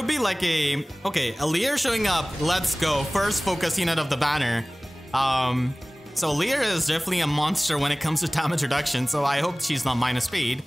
Could be like a... Okay, Alear showing up. Let's go. First focus unit of the banner. Um, so Alear is definitely a monster when it comes to damage reduction, so I hope she's not minus speed.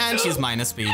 And she's minus speed.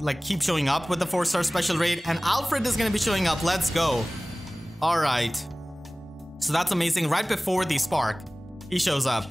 Like, keep showing up with the 4-star special rate, and Alfred is gonna be showing up. Let's go. Alright. So that's amazing. Right before the spark, he shows up.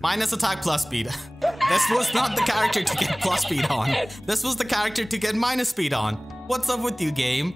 Minus attack plus speed. this was not the character to get plus speed on. This was the character to get minus speed on. What's up with you, game?